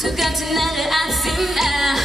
똑같은 나를 아침 나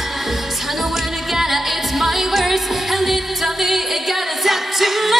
사나워를 gotta it's my words 한 리터리 it gotta 잡지 마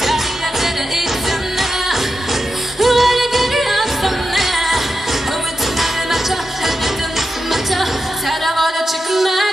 다리가 내려 있잖아 우리의 길이 없었네 오늘 두 나를 맞춰 헬멧도 맞춰 살아버려 지금 날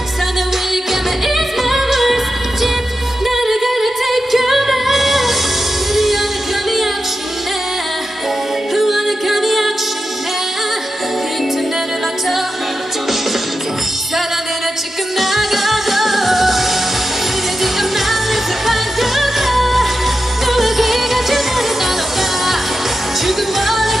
all